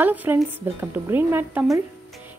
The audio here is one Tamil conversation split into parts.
Hello friends welcome to green mat Tamil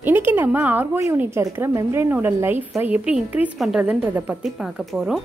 இன்றைக்கி நம்ம ஆர்ஓ யூனிட்டில் இருக்கிற மெம்ரேனோட லைஃப்பை எப்படி இன்க்ரீஸ் பண்ணுறதுன்றதை பற்றி பார்க்க போகிறோம்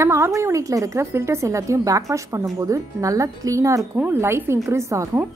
நம்ம ஆர்ஓ யூனிட்டில் இருக்கிற ஃபில்டர்ஸ் எல்லாத்தையும் பேக் வாஷ் பண்ணும்போது நல்லா க்ளீனாக இருக்கும் லைஃப் இன்க்ரீஸ் ஆகும்.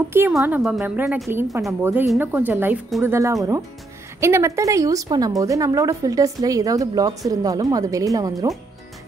முக்கியமாக நம்ம மெம்ப்ரேனை க்ளீன் பண்ணும்போது இன்னும் கொஞ்சம் லைஃப் கூடுதலாக வரும். இந்த மெத்தடை யூஸ் பண்ணும்போது நம்மளோட ஃபில்டர்ஸில் ஏதாவது பிளாக்ஸ் இருந்தாலும் அது வெளியில் வந்துடும்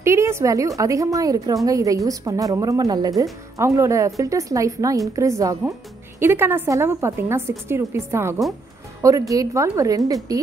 டிடிஎஸ் வேல்யூ அதிகமாக இருக்கிறவங்க இதை யூஸ் பண்ணால் ரொம்ப ரொம்ப நல்லது. அவங்களோட ஃபில்டர்ஸ் லைஃப்லாம் இன்க்ரீஸ் ஆகும். இதுக்கான செலவு பார்த்தீங்கன்னா சிக்ஸ்டி ருபீஸ் தான் ஆகும். ஒரு கேட் வால்வ் ஒரு ரெண்டு டீ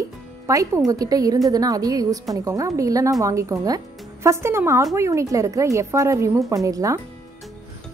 பைப் உங்ககிட்ட இருந்ததுன்னா அதையும் யூஸ் பண்ணிக்கோங்க. அப்படி இல்லைன்னா வாங்கிக்கோங்க. ஃபஸ்ட்டு நம்ம ஆர்ஓ யூனிட்டில் இருக்கிற எஃப்ஆர்ஆர் ரிமூவ் பண்ணிடலாம்.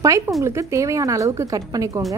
பைப் உங்களுக்கு தேவையான அளவுக்கு கட் பண்ணிக்கோங்க.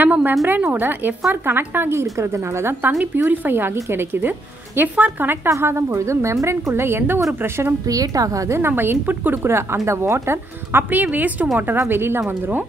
நம்ம மெம்ரேனோட எஃப்ஆர் கனெக்ட் ஆகி இருக்கிறதுனால தான் தண்ணி பியூரிஃபை ஆகி கிடைக்குது. எஃப்ஆர் கனெக்ட் ஆகாத பொழுது மெம்ரேன்குள்ளே எந்த ஒரு ப்ரெஷரும் க்ரியேட் ஆகாது. நம்ம இன்புட் கொடுக்குற அந்த வாட்டர் அப்படியே வேஸ்ட் வாட்டராக வெளியில் வந்துடும்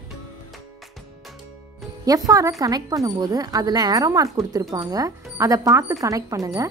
எஃப்ஆரை கனெக்ட் பண்ணும்போது அதில் ஏரோ மார்க் கொடுத்துருப்பாங்க. அதை பார்த்து கனெக்ட் பண்ணுங்கள்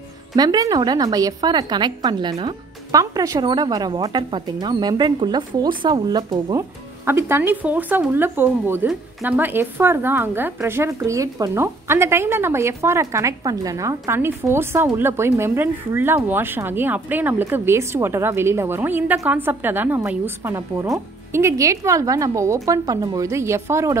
மெம்ரேனோட நம்ம எஃப்ஆரை கனெக்ட் பண்ணலன்னா பம்ப் ப்ரெஷரோட வர வாட்டர் பார்த்திங்கன்னா மெம்ரேன்குள்ளே ஃபோர்ஸாக உள்ளே போகும். அப்படி தண்ணி ஃபோர்ஸாக உள்ளே போகும்போது நம்ம எஃப்ஆர் தான் அங்கே ப்ரெஷர் க்ரியேட் பண்ணோம். அந்த டைமில் நம்ம எஃப்ஆரை கனெக்ட் பண்ணலன்னா தண்ணி ஃபோர்ஸாக உள்ளே போய் மெம்ரேன் ஃபுல்லாக வாஷ் ஆகி அப்படியே நம்மளுக்கு வேஸ்ட் வாட்டராக வெளியில் வரும். இந்த கான்செப்டை தான் நம்ம யூஸ் பண்ண போகிறோம் இங்கே கேட் வால்வை நம்ம ஓப்பன் பண்ணும்பொழுது எஃப்ஆரோட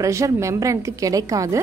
ப்ரெஷர் மெம்பரனுக்கு கிடைக்காது.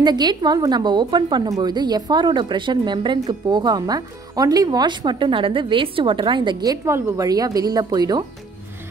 இந்த கேட் வால்வு நம்ம ஓப்பன் பண்ணும்பொழுது எஃப்ஆரோட ப்ரெஷர் மெம்பரனுக்கு போகாமல் ஒன்லி வாஷ் மட்டும் நடந்து வேஸ்ட் வாட்டராக இந்த கேட் வால்வு வழியாக வெளியில் போயிடும்.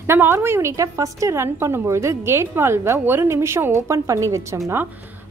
நம்ம ஆர்ஓ யூனிட்டை ஃபஸ்ட்டு ரன் பண்ணும்பொழுது கேட் வால்வை ஒரு நிமிஷம் ஓப்பன் பண்ணி வச்சோம்னா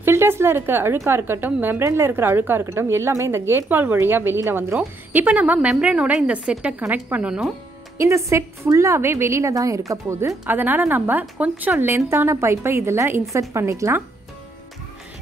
ஃபில்டர்ஸில் இருக்க அழுக்காக இருக்கட்டும் மெம்ரேனில் இருக்கிற அழுக்காக இருக்கட்டும் எல்லாமே இந்த கேட் வால் வழியாக வெளியில் வந்துடும் இப்போ நம்ம மெம்ரேனோட இந்த செட்டை கனெக்ட் பண்ணணும். இந்த செட் ஃபுல்லாகவே வெளியில் தான் இருக்க போகுது. அதனால் நம்ம கொஞ்சம் லென்த்தான பைப்பை இதில் இன்சர்ட் பண்ணிக்கலாம்.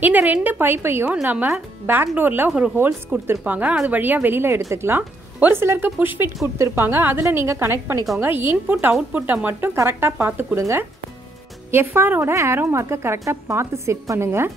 இந்த ரெண்டு பைப்பையும் நம்ம பேக் டோரில் ஒரு ஹோல்ஸ் கொடுத்துருப்பாங்க. அது வழியாக வெளியில் எடுத்துக்கலாம். ஒரு சிலருக்கு புஷ் ஃபிட் கொடுத்துருப்பாங்க. அதில் நீங்கள் கனெக்ட் பண்ணிக்கோங்க. இன்புட் அவுட்புட்டை மட்டும் கரெக்டாக பார்த்து கொடுங்க. எஃப்ஆரோட ஏரோ மார்க்கை கரெக்டாக பார்த்து செட் பண்ணுங்கள்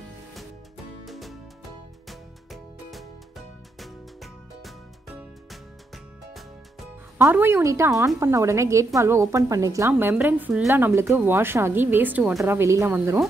ஆர்ஓ யூனிட்டை ஆன் பண்ண உடனே கேட் வால்வை ஓப்பன் பண்ணிக்கலாம். மெம்பரன் ஃபுல்லாக நம்மளுக்கு வாஷ் ஆகி வேஸ்ட் வாட்டராக வெளியில் வந்துடும்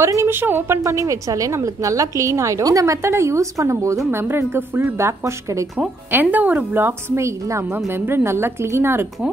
ஒரு நிமிஷம் ஓப்பன் பண்ணி வச்சாலே நம்மளுக்கு நல்லா க்ளீன் ஆகிடும் இந்த மெத்தடை யூஸ் பண்ணும்போது மெம்பரனுக்கு ஃபுல் பேக் வாஷ் கிடைக்கும். எந்த ஒரு பிளாக்ஸுமே இல்லாமல் மெம்பரன் நல்லா க்ளீனாக இருக்கும்.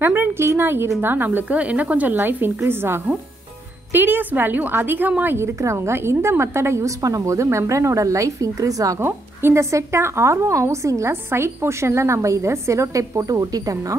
மெம்பரன் க்ளீனாக இருந்தால் நம்மளுக்கு இன்னும் கொஞ்சம் லைஃப் இன்க்ரீஸ் ஆகும். டிடிஎஸ் வேல்யூ அதிகமாக இருக்கிறவங்க இந்த மெத்தடை யூஸ் பண்ணும்போது மெம்ரனோட லைஃப் இன்க்ரீஸ் ஆகும். இந்த செட்டை ஆர்வோ ஹவுசிங்கில் சைட் போர்ஷனில் நம்ம இதை செலோ டேப் போட்டு ஒட்டிட்டோம்னா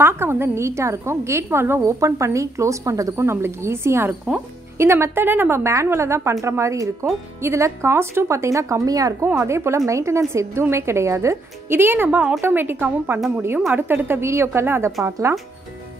பார்க்க வந்து நீட்டாக இருக்கும். கேட் வால்வை ஓப்பன் பண்ணி க்ளோஸ் பண்ணுறதுக்கும் நம்மளுக்கு ஈஸியாக இருக்கும். இந்த மெத்தடை நம்ம மேனுவலாக தான் பண்ணுற மாதிரி இருக்கும். இதில் காஸ்ட்டும் பார்த்தீங்கன்னா கம்மியாக இருக்கும். அதே போல் மெயின்டெனன்ஸ் எதுவுமே கிடையாது. இதையே நம்ம ஆட்டோமேட்டிக்காகவும் பண்ண முடியும். அடுத்தடுத்த வீடியோக்களில் அதை பார்க்கலாம்.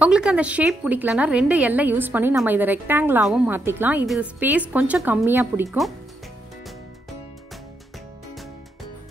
உங்களுக்கு அந்த ஷேப் பிடிக்கலன்னா ரெண்டு எல்லை யூஸ் பண்ணி நம்ம இதை ரெக்டாங்கிளாகவும் மாற்றிக்கலாம் இது ஸ்பேஸ் கொஞ்சம் கம்மியாக பிடிக்கும்.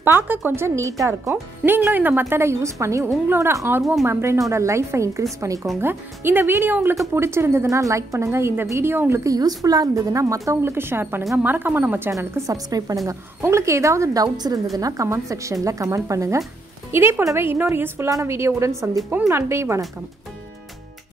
பார்க்க கொஞ்சம் நீட்டாக இருக்கும். நீங்களும் இந்த மெத்தடை யூஸ் பண்ணி உங்களோட ஆர்வோ மெம்ரேனோட லைஃப்பை இன்க்ரீஸ் பண்ணிக்கோங்க. இந்த வீடியோ உங்களுக்கு பிடிச்சிருந்ததுன்னா லைக் பண்ணுங்கள் இந்த வீடியோ உங்களுக்கு யூஸ்ஃபுல்லாக இருந்ததுன்னா மற்றவங்களுக்கு ஷேர் பண்ணுங்கள் மறக்காமல் நம்ம சேனலுக்கு சப்ஸ்கிரைப் பண்ணுங்கள் உங்களுக்கு ஏதாவது டவுட்ஸ் இருந்ததுன்னா கமெண்ட் செக்ஷனில் கமெண்ட் பண்ணுங்கள் இதே போலவே இன்னொரு யூஸ்ஃபுல்லான வீடியோவுடன் சந்திப்போம். நன்றி வணக்கம்.